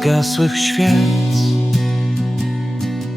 zgasłych świec,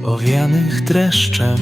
owianych dreszczem,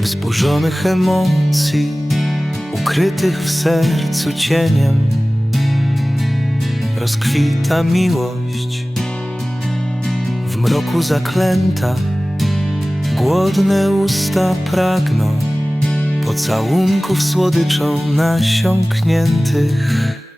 wzburzonych emocji, ukrytych w sercu cieniem, rozkwita miłość, w mroku zaklęta, głodne usta pragną pocałunków słodyczą nasiąkniętych.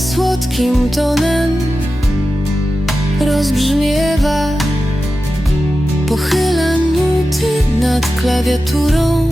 Słodkim tonem rozbrzmiewa, pochyla nuty nad klawiaturą.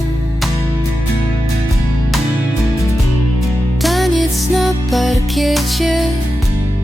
Taniec na parkiecie,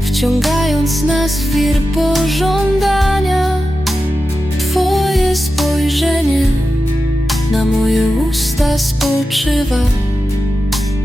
wciągając nas w wir pożądania. Twoje spojrzenie na moje usta spoczywa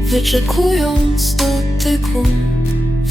wyczekując dotyku,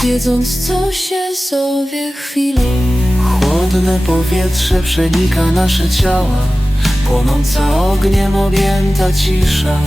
wiedząc co się zowie chwilą. Chłodne powietrze przenika nasze ciała. Płonąca ogniem objęta cisza.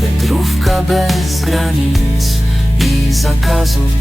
Wędrówka bez granic i zakazów.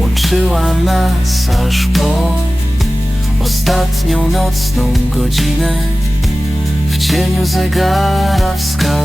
Łączyła nas aż po ostatnią nocną godzinę. W cieniu zegara naszych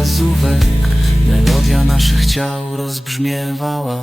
ciał rozbrzmiewała.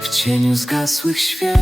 W cieniu zgasłych świec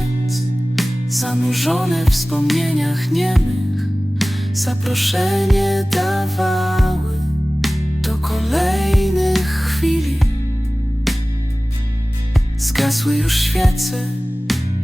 Zanurzone w wspomnieniach niemych Zaproszenie dawały Do kolejnych chwili. Zgasły już świece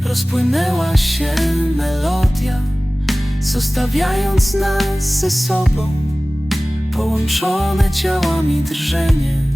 Rozpłynęła się melodia Zostawiając nas ze sobą. Połączone ciałami drżenie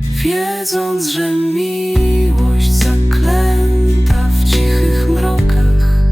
Wiedząc, że miłość zaklęta w cichych mrokach.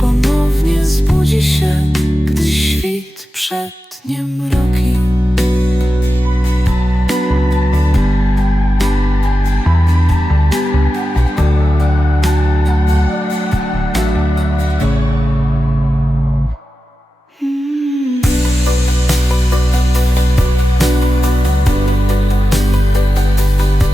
Ponownie zbudzi się, gdy świt przed